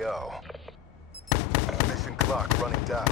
AO. Mission clock running down.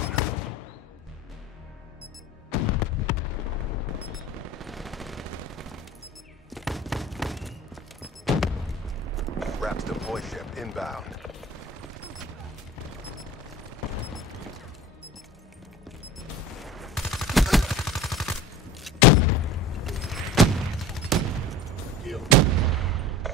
Raps deploy ship inbound.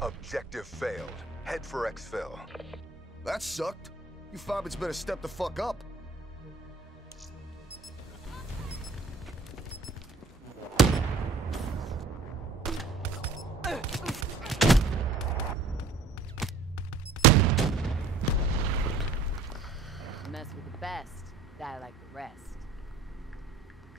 Objective failed. Head for exfil. That sucked. You fobbits better step the fuck up.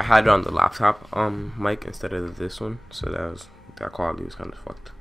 I had it on the laptop um mic instead of this one, so that was that quality was kind of fucked.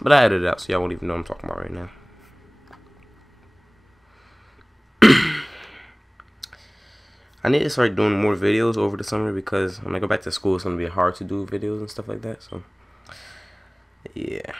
But I edited it out, so y'all won't even know what I'm talking about right now. I need to start doing more videos over the summer because when I go back to school, it's gonna be hard to do videos and stuff like that. So, yeah.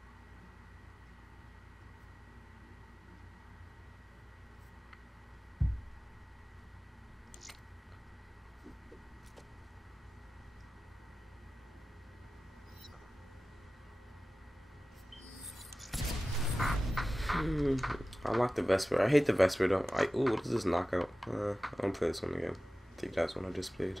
I like the Vesper. I hate the Vesper though. I ooh, what is this knockout? Uh, I don't play this one again. I think that's one I just played.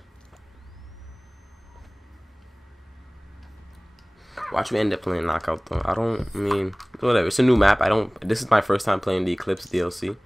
Watch me end up playing knockout though. I don't I mean whatever. It's a new map. I don't. This is my first time playing the Eclipse DLC.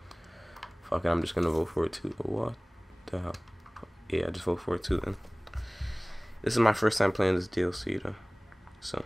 Fuck it. I'm just gonna vote for it too. What the hell? Yeah, I just vote for it too then. This is my first time playing this DLC though. So.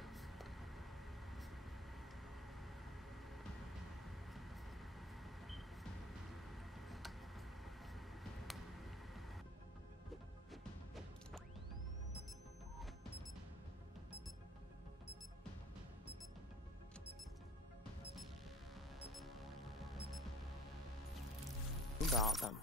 Brought them.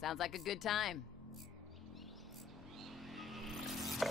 Sounds like a good time.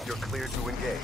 You're clear to engage.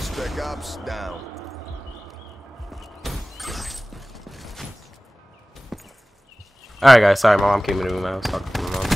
Spec ops down. Alright guys, sorry my mom came in the room. I was talking to my mom.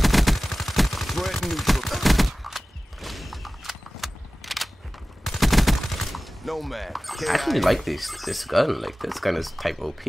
I actually like this this gun. Like this gun is type OP.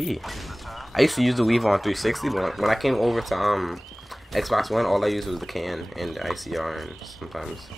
I used to use the Weevil on 360, but when I came over to um Xbox One, all I used was the can and the ICR and sometimes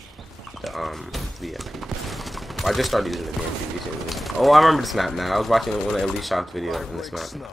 the um VMP. Well, I just started using the VMP recently. Oh, I remember this map now. I was watching one of Elite Shot's videos in this map.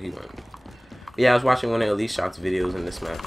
He. But yeah, I was watching one of Elite Shot's videos in this map.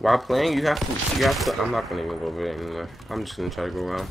While playing, you have to, you have to, I'm not gonna even go over it anymore. I'm just gonna try to go around.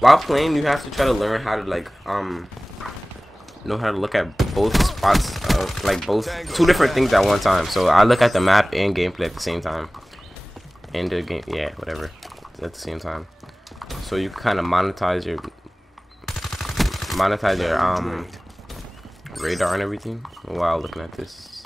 While playing, you have to try to learn how to, like, um, know how to look at both spots, of, like, both, two different things at one time. So I look at the map and gameplay at the same time. And the game, yeah, whatever, at the same time. So you kind of monetize your, monetize your, um, radar and everything while looking at this.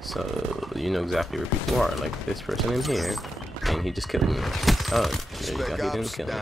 So you know exactly where people are. Like this person in here, and he just killed me. Oh, there you go. He didn't kill me.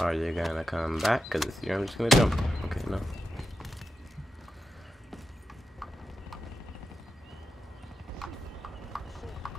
Are you gonna come back? Cause if you're, I'm just gonna jump. Okay, no.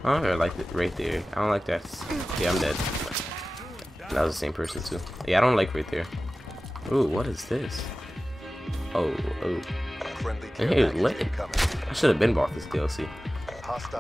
Oh, I like it right there. I don't like that. Yeah, I'm dead. That was the same person too. Yeah, I don't like right there. Ooh, what is this? Oh, oh. And care lit. I should have been bought this DLC.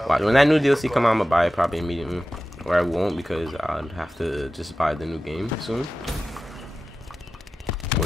Watch, when that new DLC come out, I'm gonna buy it probably immediately. Or I won't because I'd have to just buy the new game soon.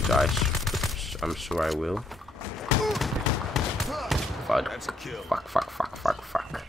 I, I'm sure I will. Fuck. Fuck, fuck, fuck, fuck, fuck.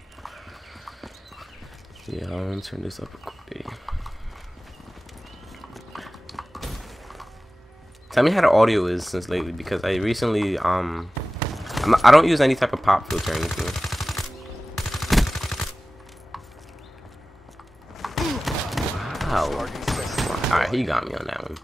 Yeah, I'm gonna turn this up quickly. Tell me how the audio is since lately because I recently um I'm not, I don't use any type of pop filter or anything. Wow. Alright, he got me on that one.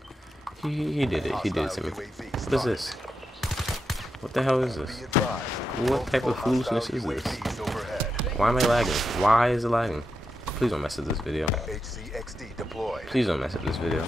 He, he did it. He did it to me. What is this? What the hell is this? What type of foolishness is this? Why am I lagging? Why is it lagging? Please don't mess up this video. Please don't mess up this video.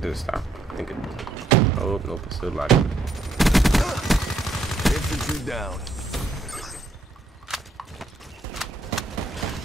Dude, stop. I think it. Oh, nope, it's still lagging. Infantry down.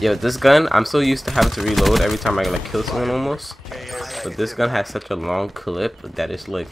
Yo, this gun, I'm so used to having to reload every time I like kill someone almost. But this gun has such a long clip that it's like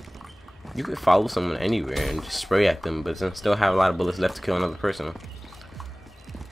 you could follow someone anywhere and just spray at them, but then still have a lot of bullets left to kill another person.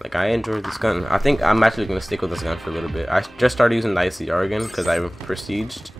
Like I enjoyed this gun. I think I'm actually gonna stick with this gun for a little bit. I just started using the ICR again because I prestiged.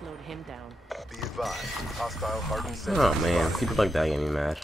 Slowed him down. Be advised, hostile hardened Oh man, people like that get me mad.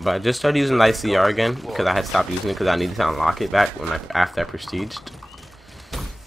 I don't know. But I just started using the ICR again because I had stopped using it because I needed to unlock it back when I after I prestiged.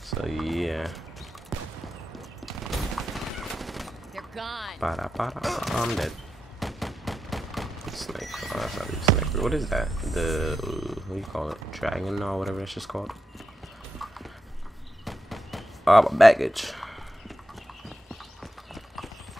So yeah. They're gone. Ba-da, ba-da, I'm dead. Sniper. Oh, that's not even sniper. What is that? The uh, what do you call it? Dragon or whatever that's just called. Uh, baggage.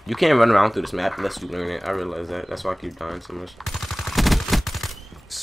You can't run around through this map unless you learn it. I realize that. That's why I keep dying so much.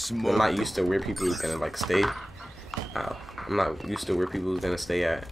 Smoke. I'm not used to where people is gonna like stay. Ow. I'm not used to where people is gonna stay at.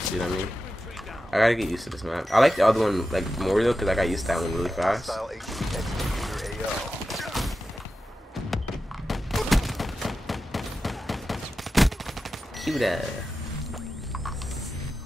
See what I mean? I gotta get used to this map. I like the other one like more though, cause I got used to that one really fast. Cute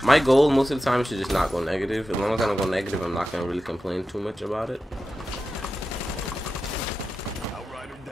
My goal most of the time is to just not go negative. As long as I don't go negative, I'm not gonna really complain too much about it.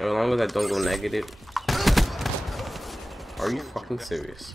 As long as I don't go negative. Are you fucking serious?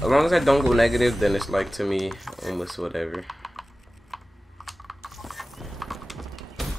As long as I don't go negative, then it's like to me almost whatever.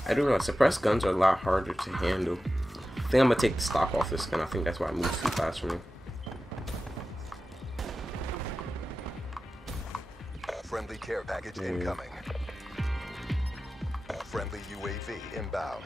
I don't know. Suppressed guns are a lot harder to handle. I think I'm gonna take the stock off this gun. I think that's why it moves too fast for me. Friendly care package incoming. Friendly UAV inbound.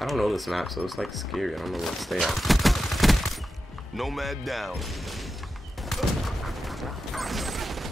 I don't know this map, so it's like scary. I don't know where to stay at. Nomad down.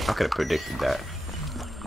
I could have predicted that.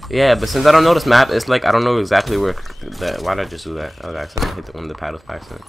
Yeah, but since I don't know this map, it's like I don't know exactly where that. Why did I just do that? Oh, I was accidentally hit the one of the paddles by accident.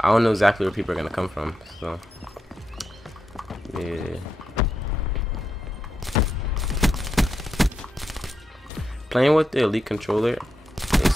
I don't know exactly where people are gonna come from, so yeah. Playing with the Elite controller is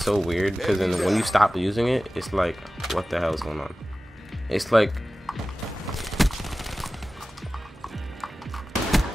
so weird because then when you stop using it, it's like, what the hell is going on? It's like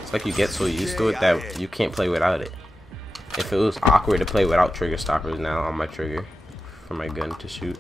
It's like you get so used to it that you can't play without it. If it was awkward to play without trigger stoppers now on my trigger for my gun to shoot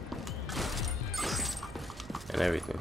and everything.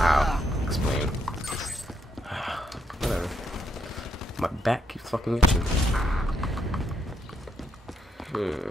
Ow. Explain. Whatever. My back fucking itching. Hmm.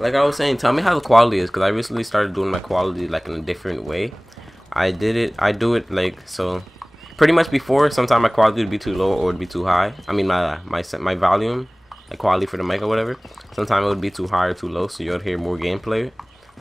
like I was saying, tell me how the quality is because I recently started doing my quality like in a different way. I did it. I do it like so. Pretty much before, sometimes my quality would be too low or would be too high. I mean my my my volume, like quality for the mic or whatever. Sometimes it would be too high or too low, so you'd hear more gameplay,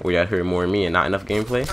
or you'd hear more me and not enough gameplay.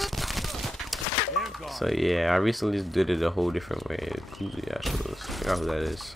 So yeah, I recently did it a whole different way. Astros. I forgot who that is.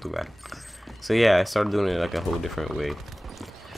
Too bad. So yeah, I started doing it like a whole different way.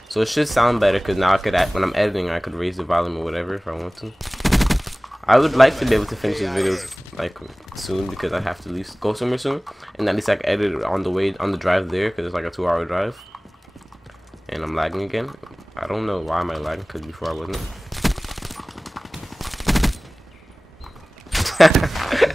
So it should sound better because now I could, when I'm editing, I could raise the volume or whatever if I want to. I would like to be able to finish these videos like soon because I have to least go somewhere soon, and at least I can edit it on the way on the drive there because it's like a two-hour drive. And I'm lagging again. I don't know why am I lagging because before I wasn't.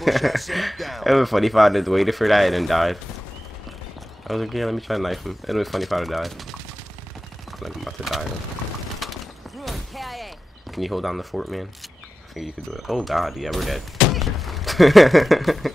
it would be funny if I had waited for that and then died. I was like, yeah, let me try to knife him. It would be funny if I had died. Like I'm about to die. Can you hold down the fort, man? I think you could do it. Oh god, yeah, we're dead.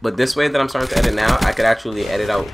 but this way that I'm starting to edit now, I could actually edit out.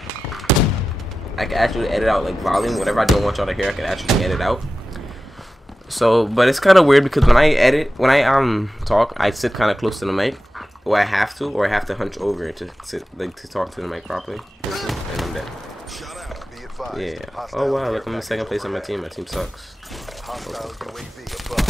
I could actually edit out like volume, whatever I don't want y'all to hear, I could actually edit out. So, but it's kind of weird because when I edit, when I um talk, I sit kind of close to the mic, or I have to, or I have to hunch over to sit like to talk to the mic properly, and I'm dead. Yeah. Oh wow, look, I'm in second place on my team. My team sucks. Hostile UAV above.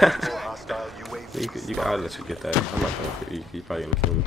Multiple hostile You, you gotta let you get that. I'm not gonna kill you. He's probably gonna kill me.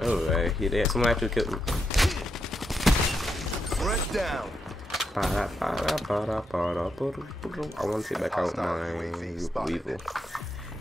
Oh, right. He there. Someone actually killed me. Threat down. I want to take back out my. Weevil.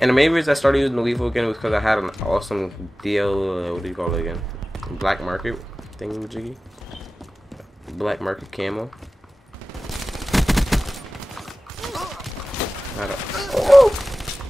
And the main reason I started using the Weevil again was because I had an awesome deal, uh, what do you call it again? Black market thingy jiggy. Black market camo. Had a, oh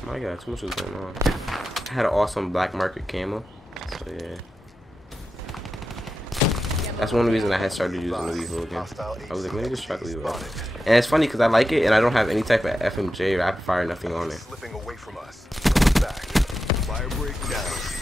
my god, too much was going on. I had an awesome black market camo. So yeah. That's one reason I had started using the Weevil again. I was like, let me just try the Weevil. And it's funny because I like it and I don't have any type of FMJ or rapid fire, nothing on it. Slipping away from us. Falling back. Firebreak down.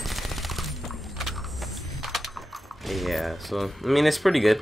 Yeah, so I mean it's pretty good.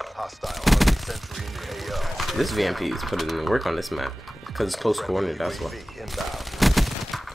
Hostile Harvey sentry in your AO. This VMP is putting in work on this map because it's close cornered. That's why.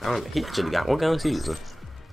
UAV inbound. I don't. He actually got what gun is he using?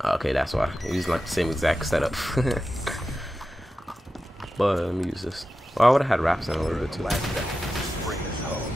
Oh, okay, that's why. He's using like the same exact setup. but let me use this. Well, I would have had wraps in a little bit too. Last second. Bring us home.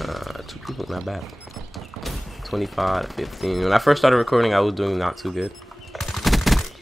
Uh, two people, not bad. 25 to 15. When I first started recording, I was doing not too good.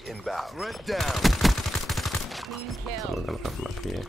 Inbound. Threat down. Clean I kill. gonna come from up here.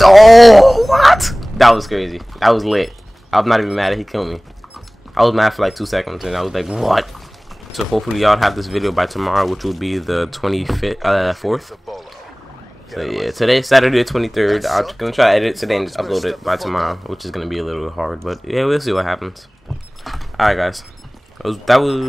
Oh, what? That was crazy. That was lit. I'm not even mad that he killed me. I was mad for like two seconds, and I was like, what? So hopefully y'all have this video by tomorrow, which will be the 25th, uh, 4th. So yeah, today, Saturday the 23rd. I'm gonna try to edit today and just upload it by tomorrow, which is gonna be a little hard, but yeah, we'll see what happens. Alright guys, that was, that was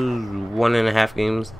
one and a half games.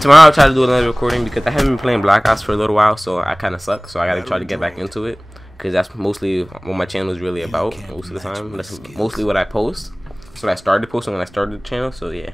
Tomorrow I'll try to do another recording because I haven't been playing Black Ops for a little while, so I kind of suck. So I gotta try to get back into it because that's mostly what my channel is really about most of the time. That's mostly what I post. So I started posting when I started the channel. So yeah,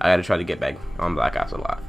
I gotta try to get back on Black Ops a lot.